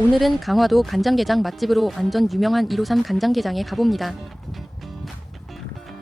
오늘은 강화도 간장게장 맛집으로 완전 유명한 153 간장게장에 가봅니다.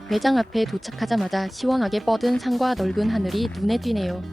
매장 앞에 도착하자마자 시원하게 뻗은 산과 넓은 하늘이 눈에 띄네요.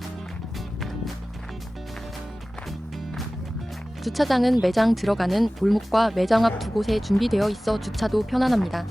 주차장은 매장 들어가는 골목과 매장 앞 두 곳에 준비되어 있어 주차도 편안합니다.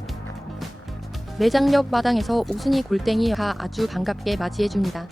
매장 옆 마당에서 오순이 골땡이가 아주 반갑게 맞이해줍니다.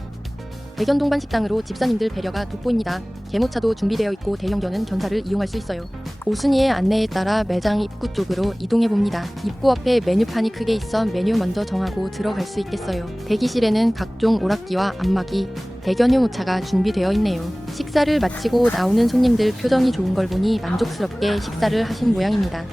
대견 동반 식당으로 집사님들 배려가 돋보입니다. 개모차도 준비되어 있고 대형견은 견사를 이용할 수 있어요. 오순이의 안내에 따라 매장 입구 쪽으로 이동해 봅니다. 입구 앞에 메뉴판이 크게 있어 메뉴 먼저 정하고 들어갈 수 있겠어요. 대기실에는 각종 오락기와 안마기, 대견 유 모차가 준비되어 있네요. 식사를 마치고 나오는 손님들 표정이 좋은 걸 보니 만족스럽게 식사를 하신 모양입니다.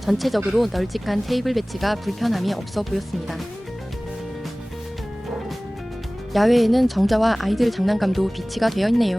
전체적으로 널찍한 테이블 배치가 불편함이 없어 보였습니다. 야외에는 정자와 아이들 장난감도 비치가 되어 있네요.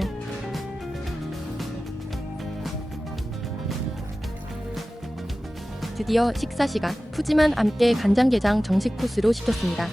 드디어 식사 시간. 푸짐한 암깨 간장게장 정식 코스로 시켰습니다.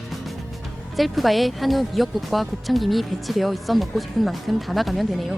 셀프바에 한우 미역국과 곱창김이 배치되어 있어 먹고 싶은 만큼 담아가면 되네요.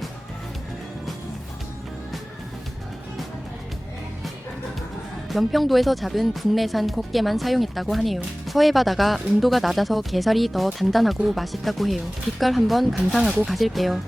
연평도에서 잡은 국내산 콧게만 사용했다고 하네요. 서해 바다가 온도가 낮아서 게살이 더 단단하고 맛있다고 해요. 빛깔 한번 감상하고 가실게요.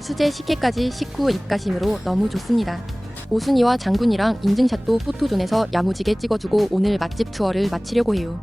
수제 식혜까지 식후 입가심으로 너무 좋습니다. 오순이와 장군이랑 인증샷도 포토존에서 야무지게 찍어주고 오늘 맛집 투어를 마치려고 해요.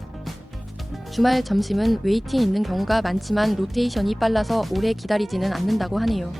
주말 점심은 웨이팅 있는 경우가 많지만 로테이션이 빨라서 오래 기다리지는 않는다고 하네요.